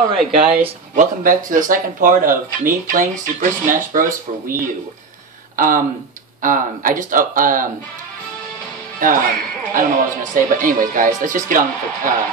Alright guys, welcome back to the second part of me playing Super Smash Bros. for Wii U. Um, um, I just, uh, um, um, I don't know what I was going to say, but anyways guys, let's just get on with, uh,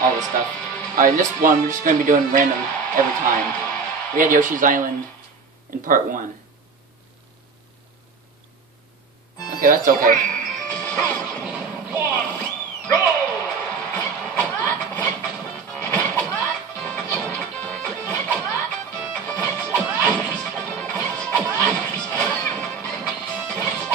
all this stuff. Alright, this one, we're just going to be doing random every time. We had Yoshi's Island in part one. Okay, that's okay.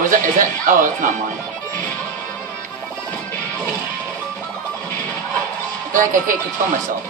Oh, is that, is that, oh, that's not mine. Like, I can't control myself.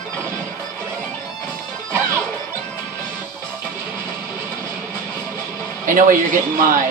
I know where you're getting my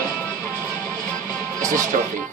is this trophy.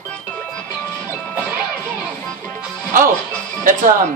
Oh, that's, um,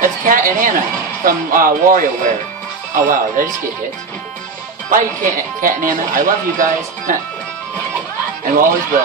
that's Kat and Ana from, uh, WarioWare. Oh, wow, I just get hit? Bye, Kat, Kat and Ana. I love you guys. And always will.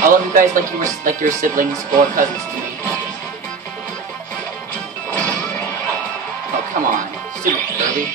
I love you guys like you were like your siblings or cousins to me. Oh come on, stupid Kirby.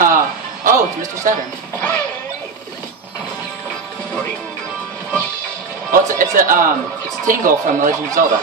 Uh, oh, it's Mr. Saturn. Oh, it's a, it's a um, it's Tingle from The Legend of Zelda.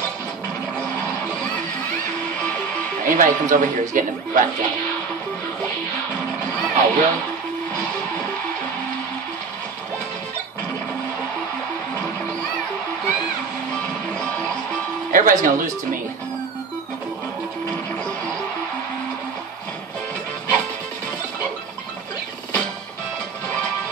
Anybody who comes over here is getting a back down. Oh. Everybody's gonna lose to me.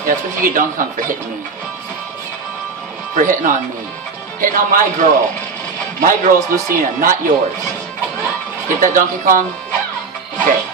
Yeah, that's what you get Donkey Kong for hitting me. For hitting on me. Hitting on oh, my girl. My girl's Lucina, not yours. Get that Donkey Kong? Okay.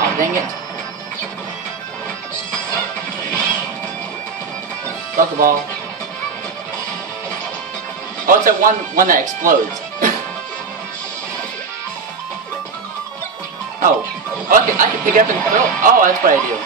Oh, dang it. Pokeball. Oh, it's that one one that explodes. Oh. oh, I can, pick up and throw. Oh, that's what I do.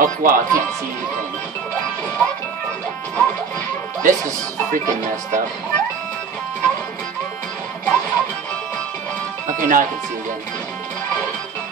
Oh, wow, I can't see anything. This is freaking messed up. Okay, now I can see again.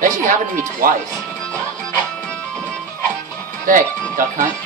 That actually happened to me twice. Heck, duck hunt.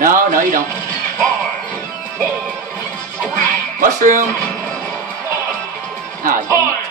No, no you don't. Mushroom! Ah.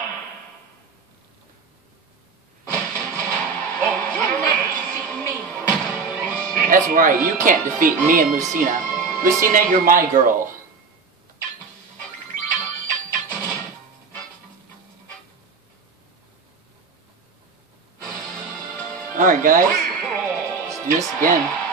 That's right, you can't defeat me and Lucina. Lucina, you're my girl. Alright guys, let's do this again.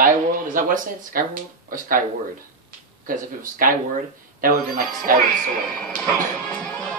Skyworld, is that what I said? Skyworld? Or Skyward? Because if it was Skyward, that would have been like Skyward Sword.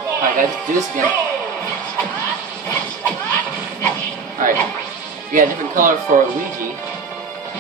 Alright guys, do this again. Alright. We got a different color for Luigi.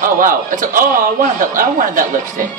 Oh wow, it's a, oh I wanted that I wanted that lipstick.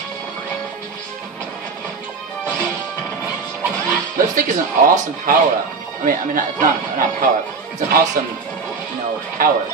Lipstick is an awesome power up. I mean, I mean, it's not not power up. It's an awesome, you know, power.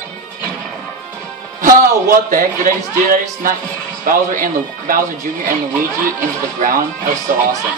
Oh, what the heck did I just do? I just knock Bowser and Bowser Jr. and Luigi into the ground? That was so awesome.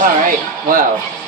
Alright, wow.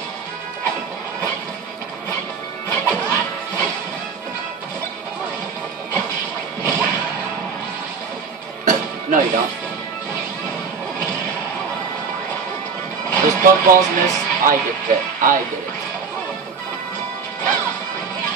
Those Pokeballs miss. I did it. I did it.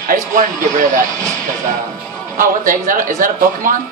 I just wanted to get rid of that because, uh, oh, what the heck? Is that a, is that a Pokemon?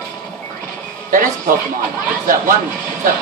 That is a Pokemon. It's that one. It's that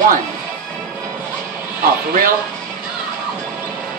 one. Oh, for real?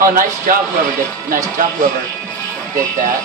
Oh, nice job, whoever did. Nice job, whoever did that.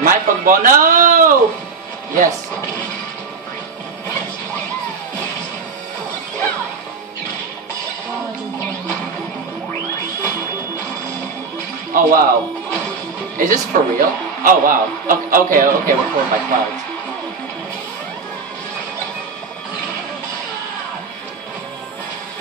My Pokeball. No! Yes. Oh wow. Is this for real? Oh wow. Okay, okay, okay we're fooled by clouds.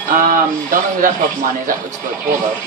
Um, don't know who that Pokemon is. That looks really cool though.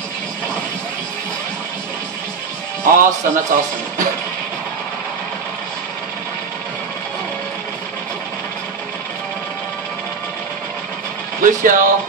Awesome, that's awesome. Blue shell.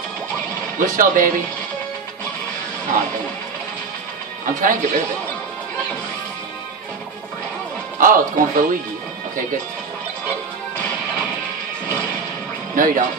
Blue shell, baby. Aw, oh, I'm trying to get rid of it. Oh, it's going for Luigi. Okay, good. No, you don't.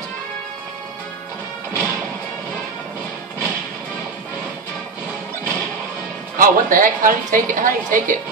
Oh, what the heck? How do you take it? How do you take it?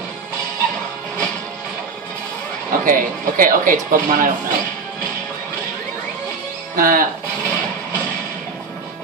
Okay, okay, okay, it's Pokemon I don't know. Uh,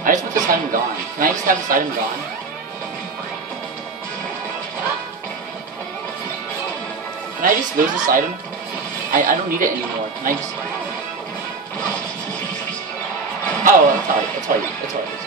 I just want this item gone. Can I just have this item gone? Can I just lose this item? I, I don't need it anymore. Can I just... Oh, that's all, that's all, that's all is.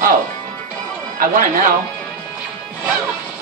Oh. I want it now.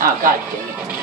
Oh, god dang it.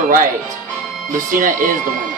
You're right. Lucina is the winner.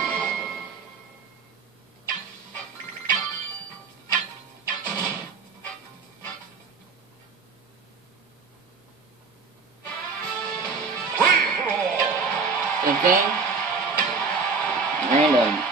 Random.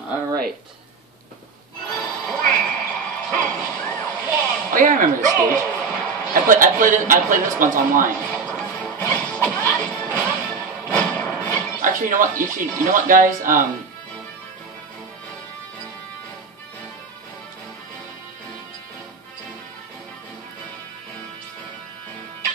Alright. Oh yeah, I remember this stage. I played I played I played this once online. Actually, you know what? You should. You know what, guys? Um.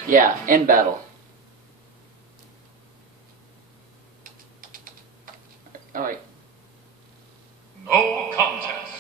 Yeah, in battle. Alright. No contest.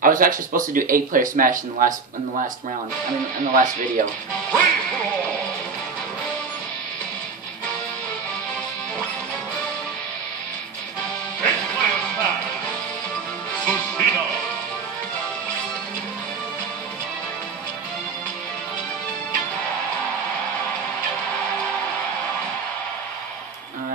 I was actually supposed to do eight player smash in the last in the last round. I mean in the last video.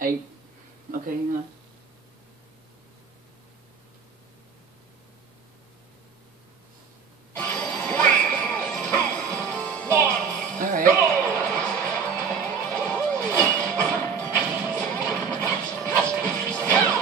I okay, one, alright.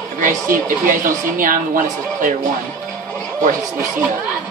If you guys see if you guys don't see me, I'm the one that says player one. Or it's Lucina.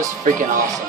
Was freaking awesome.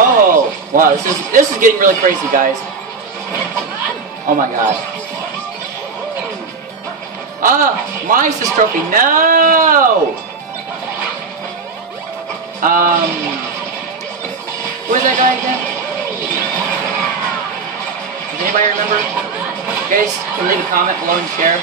Oh, wow, this is this is getting really crazy, guys. Oh my god. Ah, Mises trophy, no! Um, Where's that guy again? Does anybody remember? You guys can leave a comment below and share.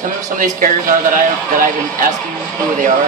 Tell me what some of these characters are that I that I've been asking who they are.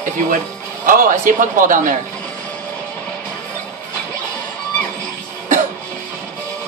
if you would. Oh, I see a Pokeball down there.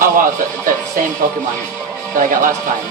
oh wow, it's, a, it's that same Pokemon that I got last time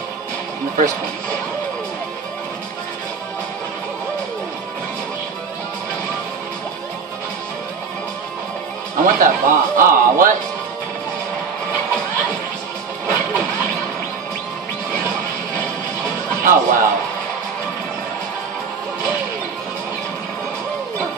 in the first one. I want that bomb. Aw, what? Oh, wow.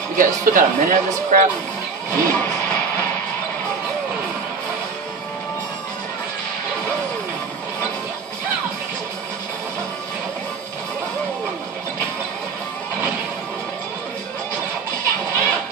We got still got a minute of this crap? Jeez.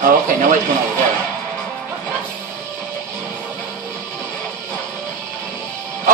Oh, okay, now nobody's going over there.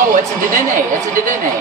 Oh, it's a Dedenne. It's a Dedenne.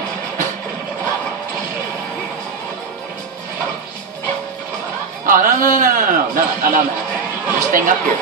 oh, no, no, no, no, no, no, no no! that. Just staying up here.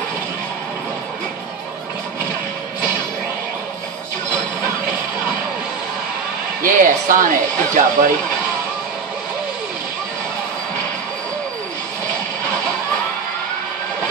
Yeah, Sonic. Good job, buddy.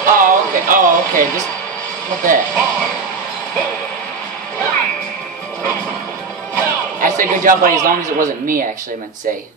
Oh, okay. Oh, okay. Just, what the heck? Said good job, buddy, as long as it wasn't me, actually, I meant to say.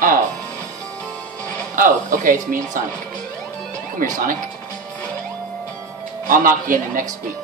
Oh. Oh, okay, it's me and Sonic. Come here, Sonic. I'll knock you in next week.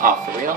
Oh, for real?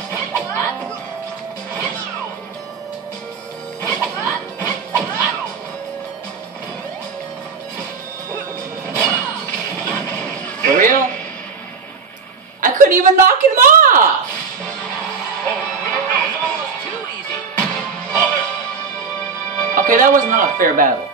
For real? I couldn't even knock him off! Okay, that was not a fair battle.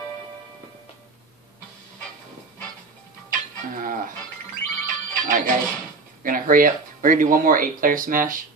Uh, Alright, guys. We're gonna hurry up. We're gonna do one more eight player smash.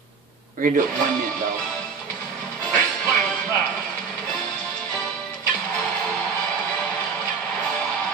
We're gonna do it one minute, though. eight player smash.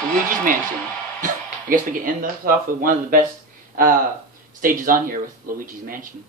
Luigi's Mansion. I guess we can end this off with one of the best uh, stages on here with Luigi's Mansion.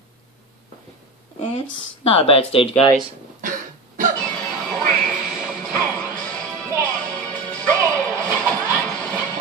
It's not a bad stage, guys.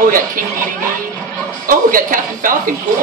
Oh, we got King Dedede. Oh, we got Captain Falcon. Cool.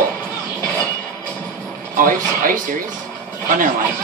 Oh, are you, are you serious? Oh, never mind.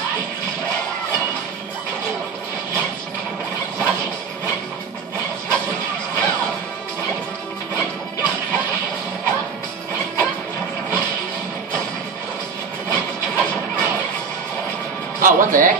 Oh, what the heck?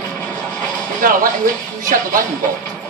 Who got a light? Who, who shot the lightning bolt?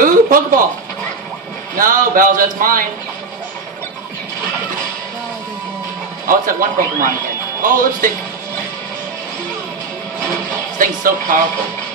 Ooh, Pokeball! No, Bowser, that's mine. Oh, it's that one Pokemon again. Oh, lipstick. This thing's so powerful.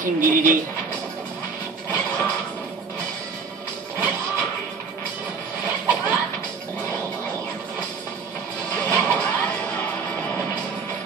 King Dedede.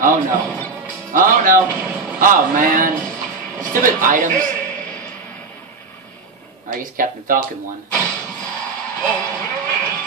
Oh no. Oh no. Oh man. Stupid items. Oh, I guess Captain Falcon won. Oh, winner is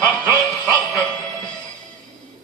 Captain Falcon.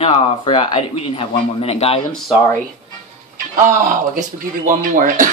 Oh, I forgot. I, we didn't have one more minute, guys. I'm sorry. Oh, I guess we could do one more. Eight player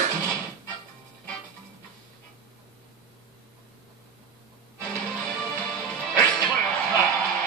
smash.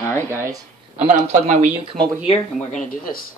Alright, guys. I'm gonna unplug my Wii U, come over here, and we're gonna do this.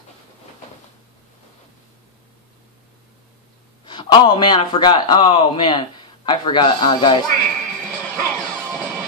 Oh man, I forgot. Oh man, I forgot, uh, guys. Three, two,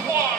one,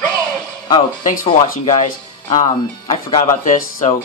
go! Oh, thanks for watching, guys. Um, I forgot about this, so